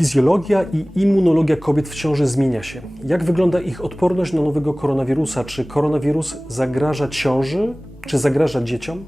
Fizjologia i immunologia kobiet w ciąży zmienia się. Jak wygląda ich odporność na nowego koronawirusa? Czy koronawirus zagraża ciąży, czy zagraża dzieciom?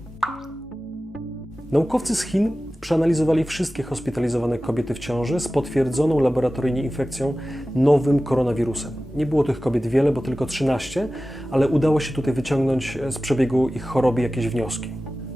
Naukowcy z Chin przeanalizowali wszystkie hospitalizowane kobiety w ciąży z potwierdzoną laboratoryjnie infekcją nowym koronawirusem. Nie było tych kobiet wiele, bo tylko 13, ale udało się tutaj wyciągnąć z przebiegu ich choroby jakieś wnioski.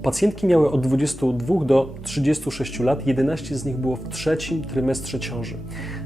Pacjentki miały od 22 do 36 lat, 11 z nich było w trzecim trymestrze ciąży.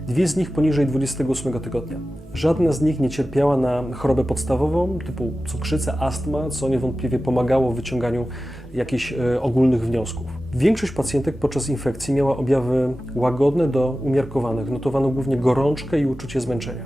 Dwie z nich poniżej 28 tygodnia. Żadna z nich nie cierpiała na chorobę podstawową typu cukrzycę, astma, co niewątpliwie pomagało w wyciąganiu jakichś e, ogólnych wniosków. Większość pacjentek podczas infekcji miała objawy łagodne do umiarkowanych. Notowano głównie gorączkę i uczucie zmęczenia.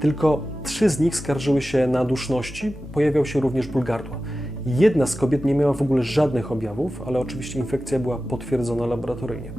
Tylko trzy z nich skarżyły się na duszności, pojawiał się również ból gardła. Jedna z kobiet nie miała w ogóle żadnych objawów, ale oczywiście infekcja była potwierdzona laboratoryjnie.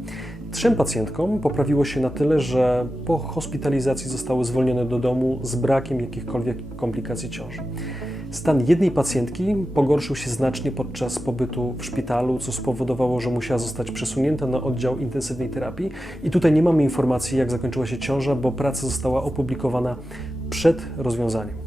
Trzem pacjentkom poprawiło się na tyle, że po hospitalizacji zostały zwolnione do domu z brakiem jakichkolwiek komplikacji ciąży. Stan jednej pacjentki pogorszył się znacznie podczas pobytu w szpitalu, co spowodowało, że musiała zostać przesunięta na oddział intensywnej terapii. I tutaj nie mamy informacji, jak zakończyła się ciąża, bo praca została opublikowana przed rozwiązaniem.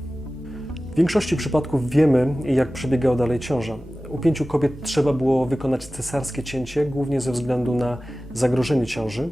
Większości przypadków wiemy, jak przebiegała dalej ciąża. U pięciu kobiet trzeba było wykonać cesarskie cięcie, głównie ze względu na zagrożenie ciąży.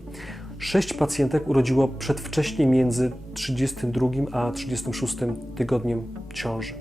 Sześć pacjentek urodziło przedwcześnie między 32 a 36 tygodniem ciąży.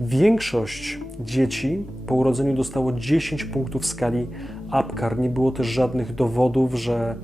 Większość dzieci po urodzeniu dostało 10 punktów w skali APGAR. Nie było też żadnych dowodów, że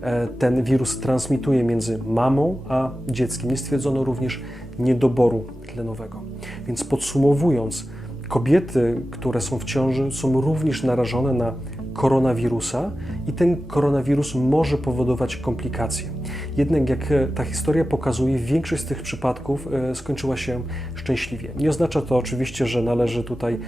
e, ten wirus transmituje między mamą a dzieckiem. Nie stwierdzono również niedoboru tlenowego. Więc podsumowując, kobiety, które są w ciąży, są również narażone na koronawirusa i ten koronawirus może powodować komplikacje. Jednak jak ta historia pokazuje, większość z tych przypadków e, skończyła się szczęśliwie. Nie oznacza to oczywiście, że należy tutaj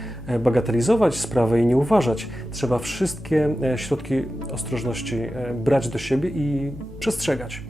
e, bagatelizować sprawę i nie uważać. Trzeba wszystkie e, środki ostrożności brać do siebie i przestrzegać.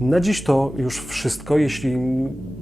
Na dziś to już wszystko. Jeśli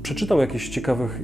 przeczytał jakieś ciekawych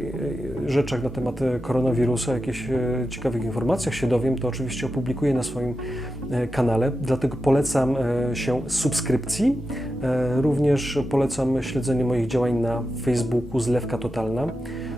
e, rzeczach na temat e, koronawirusa, jakieś e, ciekawych informacjach się dowiem, to oczywiście opublikuję na swoim kanale. Dlatego polecam się subskrypcji. Również polecam śledzenie moich działań na Facebooku Zlewka Totalna.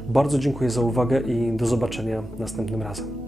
Bardzo dziękuję za uwagę i do zobaczenia następnym razem.